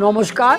নমস্কার,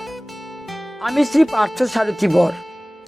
আমি শ্রী পার্থ সারথী বর।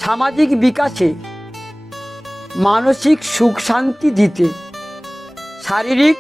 সামাজিক বিকাশে মানসিক সুখ শান্তি দিতে, শারীরিক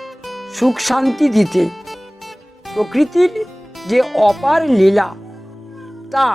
সুখ শান্তি দিতে, প্রকৃতির যে অপার লীলা, তা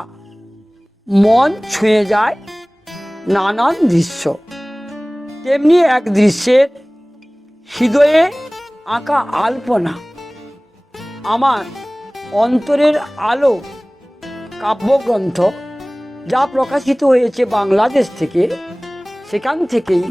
মন ছুঁয়ে যায় নানান দৃশ্য। তেমনি এক দৃশ্যের হৃদয়ে আঁকা আলপনা। আমার অন্তরের আলো কাব্যগ্রন্থ যা প্রকাশিত হয়েছে বাংলাদেশ থেকে, সেখান থেকেই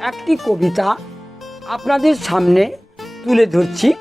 একটি কবিতা আপনাদের সামনে তুলে ধরছি।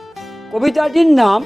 কবিতাটির নাম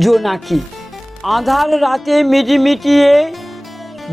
জোনাকি। আধার রাতে মিটিমিটিয়ে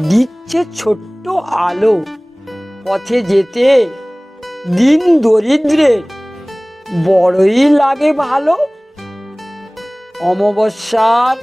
দিচ্ছে ছোট্ট আলো। পথে যেতে দিন দরিদ্রের বড়ই লাগে ভালো। অমাবস্যার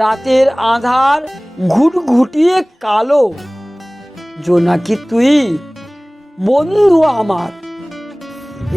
রাতের আধার ঘুটঘুটিয়ে কালো। জোনাকি তুই বন্ধু আমার?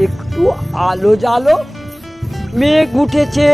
একটু আলো জালো মেঘ উঠেছে,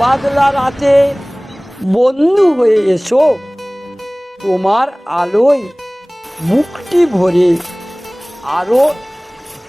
বাদলা রাতে বন্ধু হয়ে এসো। তোমার আলোয় মুখটি ভরে আরও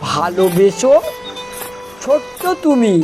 ভালোবেসো। ছোট্ট তুমি,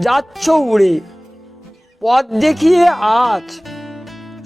যাচ্ছ উড়ে। পথ দেখিয়ে আজ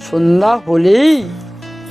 সন্ধ্যা হলেই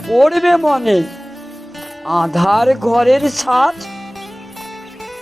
পড়বে মনে। আধার ঘরের সাজ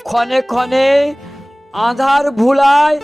ক্ষণে ক্ষণে আধার ভুলায়,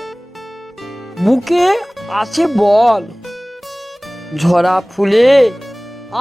বুকে আছে বল। ঝরা ফুলে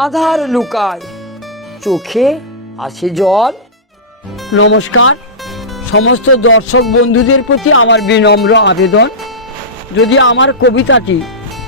আধার লুকায়, চোখে আসে জল। নমস্কার, সমস্ত দর্শক বন্ধুদের প্রতি আমার বিনম্র আবেদন। যদি আমার কবিতাটি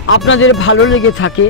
আপনাদের ভালো লেগে থাকে,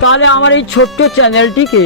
তাহলে আমার এই ছোট্ট চ্যানেলটিকে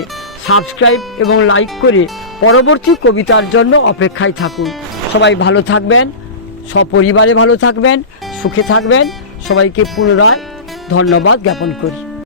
সাবস্ক্রাইব এবং লাইক করে পরবর্তী কবিতার জন্য অপেক্ষায় থাকুন। সবাই ভালো থাকবেন, সপরিবারে ভালো থাকবেন, সুখে থাকবেন। সবাইকে পুনরায় ধন্যবাদ জ্ঞাপন করি।